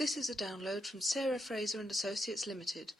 This is a download from Sarah Fraser and Associates Limited.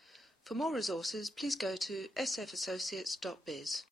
For more resources, please go to sfassociates.biz.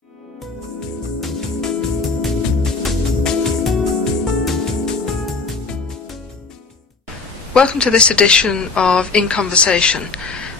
Welcome to this edition of In Conversation.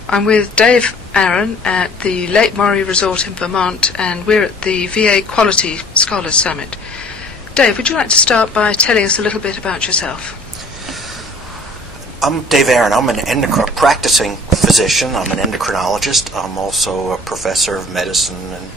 I'm with Dave Aron at the Lake Morey Resort in Vermont, and we're at the VA Quality Scholars Summit. Dave, would you like to start by telling us a little bit about yourself? I'm Dave Aron. I'm an endocrin- practicing physician. I'm an endocrinologist. I'm also a professor of medicine and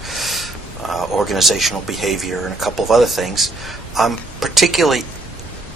uh, organizational behavior and a couple of other things. I'm particularly,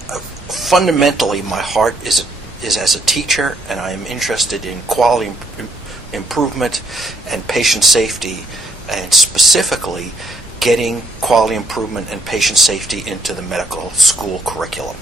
uh, fundamentally, my heart is is as a teacher, and I am interested in quality Im- improvement and patient safety, and specifically getting quality improvement and patient safety into the medical school curriculum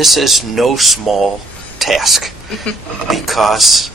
this is no small task because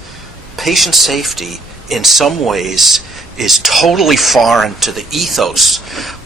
patient safety, in some ways, is totally foreign to the ethos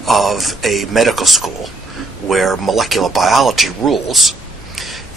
of a medical school where molecular biology rules.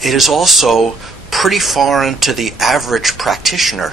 It is also pretty foreign to the average practitioner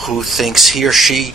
who thinks he or she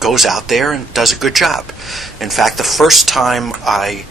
goes out there and does a good job. In fact, the first time I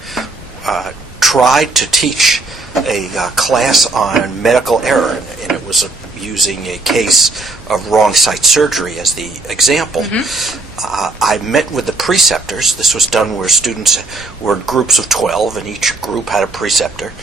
uh, tried to teach a uh, class on medical error, and it was a, using a case of wrong site surgery as the example. Mm-hmm. Uh, I met with the preceptors. This was done where students were in groups of 12, and each group had a preceptor.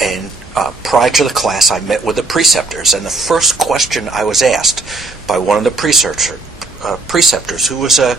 And uh, prior to the class, I met with the preceptors, and the first question I was asked by one of the preceptor, uh, preceptors, who was a,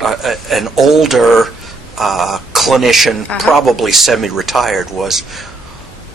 a an older uh, clinician, uh-huh. probably semi-retired, was,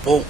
well,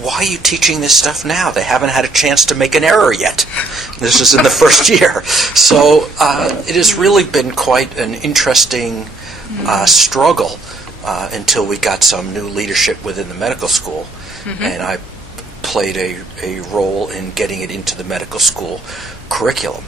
why are you teaching this stuff now? They haven't had a chance to make an error yet. This is in the first year. So uh, it has really been quite an interesting uh, struggle uh, until we got some new leadership within the medical school. Mm-hmm. And I played a, a role in getting it into the medical school curriculum.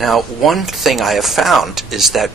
Now, one thing I have found is that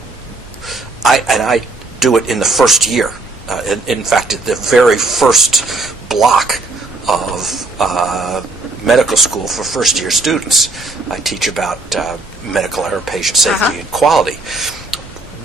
I, and I do it in the first year. Uh, in, in, fact, the very first block of uh, medical school for first year students, I teach about uh, medical error, patient safety, uh-huh. and quality.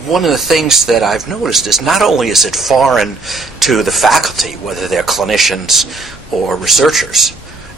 One of the things that I've noticed is not only is it foreign to the faculty, whether they're clinicians or researchers,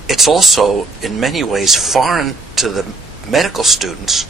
it's also in many ways foreign to the medical students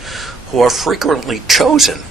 who are frequently chosen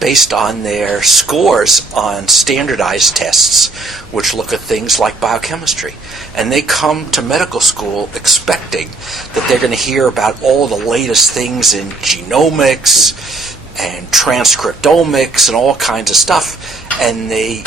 based on their scores on standardized tests, which look at things like biochemistry. And they come to medical school expecting that they're going to hear about all the latest things in genomics and transcriptomics and all kinds of stuff. And they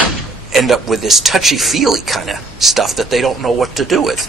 end up with this touchy feely kind of stuff that they don't know what to do with.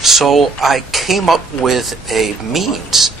So I came up with a means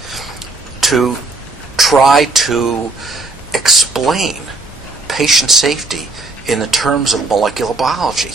to try to explain patient safety in the terms of molecular biology.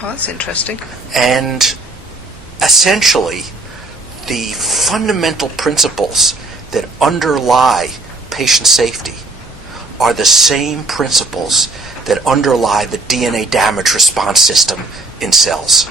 Oh, that's interesting. And essentially, the fundamental principles that underlie patient safety are the same principles that underlie the DNA damage response system in cells.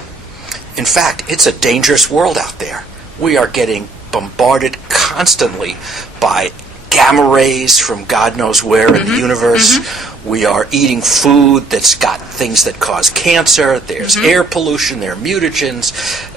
In fact, it's a dangerous world out there. We are getting bombarded constantly by gamma rays from God knows where mm-hmm. in the mm-hmm. universe. Mm-hmm. We are eating food that's got things that cause cancer. There's mm-hmm. air pollution. There are mutagens.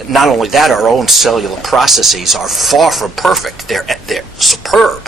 Not only that, our own cellular processes are far from perfect. They're they're superb,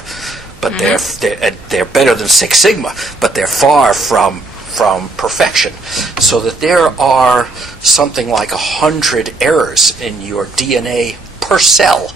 but they're, mm-hmm. they're they're better than Six Sigma, but they're far from from perfection. So that there are something like a hundred errors in your DNA per cell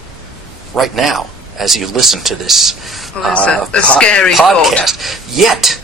right now as you listen to this well, uh, a, a po- podcast. Thought. Yet,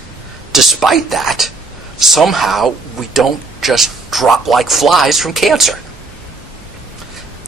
despite that, somehow we don't just drop like flies from cancer.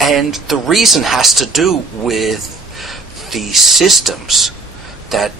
And the reason has to do with the systems that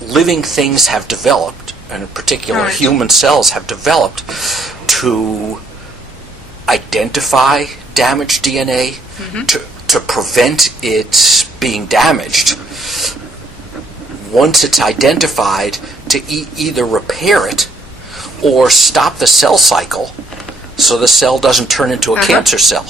living things have developed, and in particular right. human cells have developed, to identify damaged DNA, mm-hmm. to, to prevent it being damaged, once it's identified, to e- either repair it or stop the cell cycle so the cell doesn't turn into a uh-huh. cancer cell.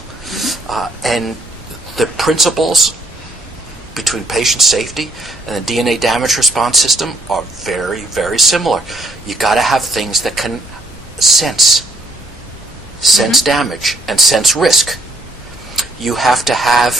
Uh, and the principles between patient safety and the DNA damage response system are very, very similar. You've got to have things that can sense, sense damage, and sense risk. You have to have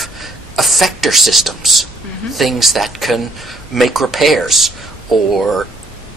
effector systems, things that can make repairs or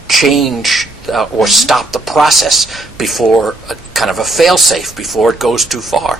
change uh, or stop the process before a, kind of a failsafe before it goes too far.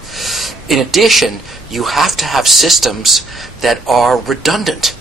In addition, you have to have systems that are redundant.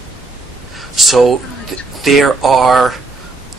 So th- there are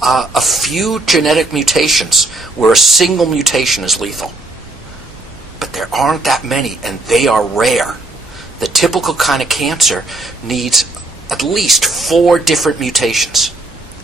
uh, a few genetic mutations where a single mutation is lethal. But there aren't that many, and they are rare. The typical kind of cancer needs at least four different mutations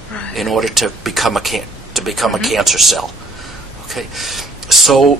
Right. in order to become a can- to become a mm-hmm. cancer cell. Okay, so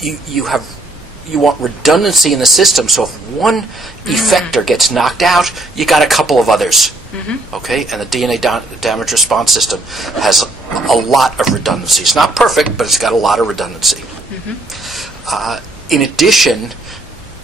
you you have you want redundancy in the system. So if one mm-hmm. effector gets knocked out, you got a couple of others. Mm-hmm. Okay, and the DNA da- damage response system has a, a lot of redundancy. It's not perfect, but it's got a lot of redundancy. Uh, in addition,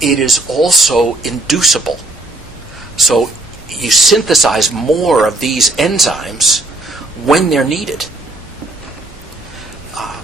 it is also inducible. So you synthesize more of these enzymes when they're needed. Uh,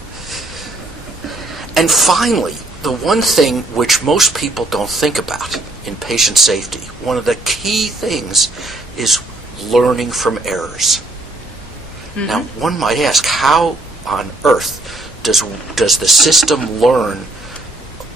and finally, the one thing which most people don't think about in patient safety, one of the key things is learning from errors. Now, one might ask, how on earth does does the system learn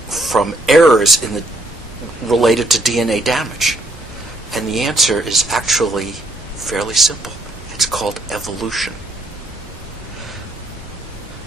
from errors in the related to DNA damage? And the answer is actually fairly simple. It's called evolution.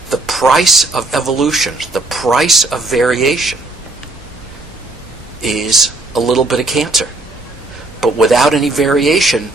The price of evolution, the price of variation, is a little bit of cancer. But without any variation,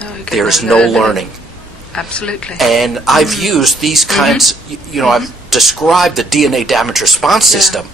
No, there is no- learning. Absolutely. And I've mm-hmm. used these kinds, mm-hmm. y you know, I've mm-hmm. described the DNA damage response Yeah. system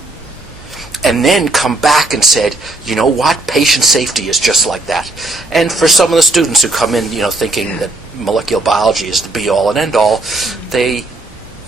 and then come back and said, you know what, patient safety is just like that. And for some of the students who come in, you know, thinking that molecular biology is the be all and end all, they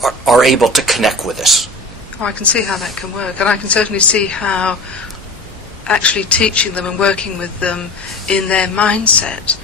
are, are able to connect with this. Oh, I can see how that can work, and I can certainly see how actually teaching them and working with them in their mindset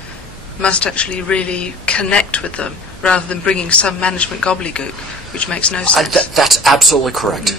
must actually really connect with them rather than bringing some management gobbledygook, which makes no I, sense. th- that's absolutely correct.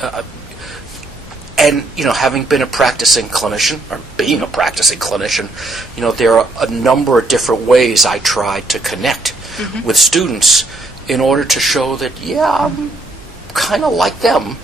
Uh, and you know, having been a practicing clinician or being a practicing clinician, you know, there are a number of different ways I try to connect with students in order to show that yeah, I'm kind of like them,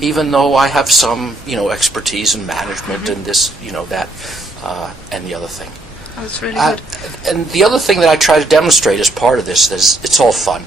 even though I have some you know expertise in management and this you know that uh, and the other thing. Oh, that's really Uh, good. and the other thing that I try to demonstrate as part of this is it's all fun.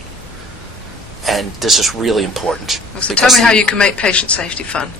And this is really important. So tell me how you can make patient safety fun.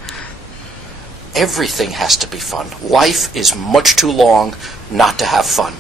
Everything has to be fun. Life is much too long not to have fun.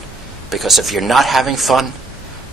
Because if you're not having fun,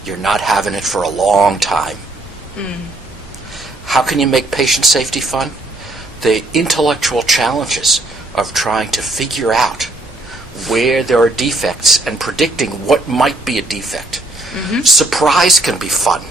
you're not having it for a long time. How can you make patient safety fun? The intellectual challenges of trying to figure out where there are defects and predicting what might be a defect. Surprise can be fun.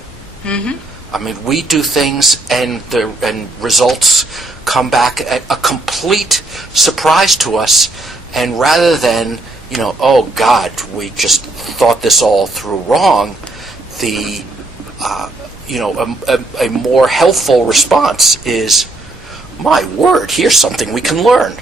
I mean, we do things and the and results come back a, a complete surprise to us, and rather than you know, oh God, we just thought this all through wrong, the uh, you know, a, a, a more helpful response is, my word, here's something we can learn.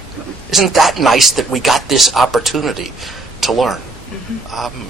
Isn't that nice that we got this opportunity to learn? Um,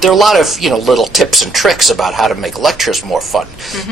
there are a lot of you know little tips and tricks about how to make lectures more fun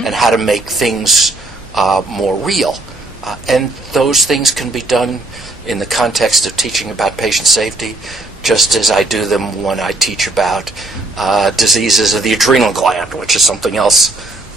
and how to make things uh, more real, uh, and those things can be done in the context of teaching about patient safety, just as I do them when I teach about uh, diseases of the adrenal gland, which is something else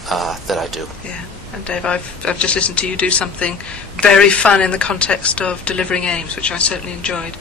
uh, that I do. Yeah. And Dave, I've, I've just listened to you do something very fun in the context of delivering aims, which I certainly enjoyed.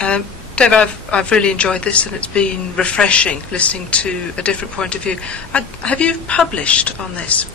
Um, Dave, I've, I've really enjoyed this and it's been refreshing listening to a different point of view. I, have you published on this?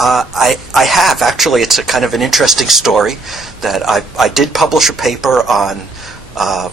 Uh, I, I have actually. It's a kind of an interesting story that I, I did publish a paper on uh,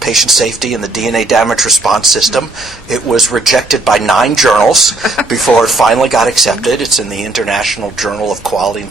patient safety and the DNA damage response system. It was rejected by nine journals before it finally got accepted. It's in the International Journal of Quality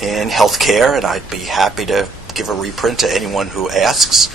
in Healthcare, and I'd be happy to give a reprint to anyone who asks.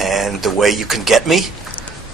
And the way you can get me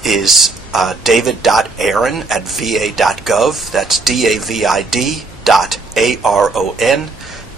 is uh, david.aron at va.gov. That's D A V I D dot A R O N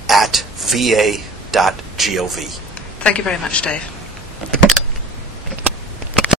at va.gov. Thank you very much, Dave.